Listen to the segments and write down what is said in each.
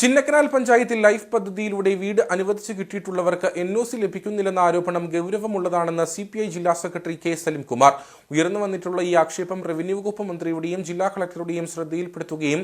ചിന്നക്കനാൽ പഞ്ചായത്തിൽ ലൈഫ് പദ്ധതിയിലൂടെ വീട് അനുവദിച്ചു കിട്ടിയിട്ടുള്ളവർക്ക് എൻ ഒ സി ലഭിക്കുന്നില്ലെന്ന ആരോപണം ഗൗരവമുള്ളതാണെന്ന് സി പി ഐ ജില്ലാ സെക്രട്ടറി കെ സലിംകുമാർ. ഉയർന്നു വന്നിട്ടുള്ള ഈ ആക്ഷേപം റവന്യൂ വകുപ്പ് മന്ത്രിയുടെയും ജില്ലാ കളക്ടറുടെയും ശ്രദ്ധയിൽപ്പെടുത്തുകയും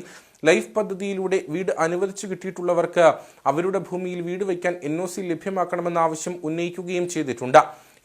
ലൈഫ് പദ്ധതിയിലൂടെ വീട് അനുവദിച്ചു കിട്ടിയിട്ടുള്ളവർക്ക് അവരുടെ ഭൂമിയിൽ വീട് വയ്ക്കാൻ എൻ ഒ സി ലഭ്യമാക്കണമെന്ന ആവശ്യം ഉന്നയിക്കുകയും ചെയ്തിട്ടുണ്ട്.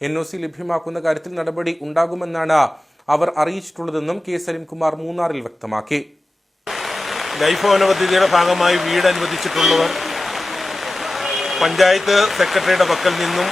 എൻ ഒ സി ലഭ്യമാക്കുന്ന കാര്യത്തിൽ നടപടി ഉണ്ടാകുമെന്നാണ് അവർ അറിയിച്ചിട്ടുള്ളതെന്നും കെ സലിംകുമാർ മൂന്നാറിൽ വ്യക്തമാക്കി. ലൈഫ് ഭവന പദ്ധതിയുടെ ഭാഗമായി വീട് അനുവദിച്ചിട്ടുള്ളവർ പഞ്ചായത്ത് സെക്രട്ടറിയുടെ പക്കൽ നിന്നും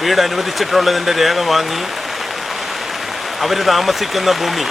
വീട് അനുവദിച്ചിട്ടുള്ളതിന്റെ രേഖ വാങ്ങി അവർ താമസിക്കുന്ന ഭൂമി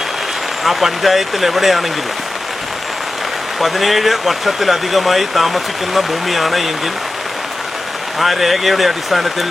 ആ പഞ്ചായത്തിൽ എവിടെയാണെങ്കിലും പതിനേഴ് വർഷത്തിലധികമായി താമസിക്കുന്ന ഭൂമിയാണ് എങ്കിൽ ആ രേഖയുടെ അടിസ്ഥാനത്തിൽ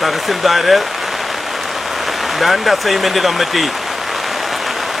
തഹസിൽദാർ ലാൻഡ് അസൈൻമെന്റ് കമ്മിറ്റി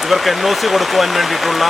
ഇവർക്ക് എൻ ഒ സി കൊടുക്കുവാൻ വേണ്ടിയിട്ടുള്ള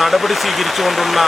നടപടി സ്വീകരിച്ചുകൊണ്ടുള്ള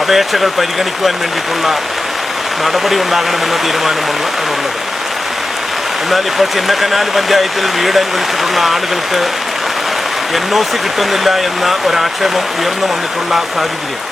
അപേക്ഷകൾ പരിഗണിക്കുവാൻ വേണ്ടിയിട്ടുള്ള നടപടി ഉണ്ടാകണമെന്ന തീരുമാനമുള്ള എന്നുള്ളത് എന്നാൽ ഇപ്പോൾ ചിന്നക്കനാൽ പഞ്ചായത്തിൽ വീട് അനുവദിച്ചിട്ടുള്ള ആളുകൾക്ക് എൻ ഒ സി കിട്ടുന്നില്ല എന്ന ഒരാക്ഷേപം ഉയർന്നു വന്നിട്ടുള്ള സാഹചര്യം.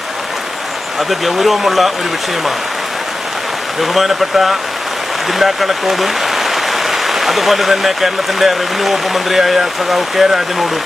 അത് ഗൗരവമുള്ള ഒരു വിഷയമാണ്. ബഹുമാനപ്പെട്ട ജില്ലാ കളക്ടറോടും അതുപോലെ തന്നെ കേരളത്തിന്റെ റവന്യൂ വകുപ്പ് മന്ത്രിയായ സഖാവ് കെ രാജനോടും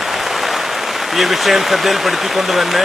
ഈ വിഷയം ശ്രദ്ധയിൽപ്പെടുത്തിക്കൊണ്ട് തന്നെ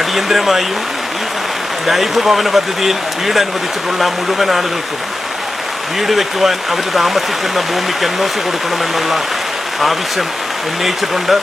അടിയന്തരമായും ലൈഫ് ഭവന പദ്ധതിയിൽ വീട് അനുവദിച്ചിട്ടുള്ള മുഴുവൻ ആളുകൾക്കും വീട് വയ്ക്കുവാൻ അവർ താമസിക്കുന്ന ഭൂമിക്ക് എൻ ഒ സി കൊടുക്കണമെന്നുള്ള ആവശ്യം ഉന്നയിച്ചിട്ടുണ്ട്.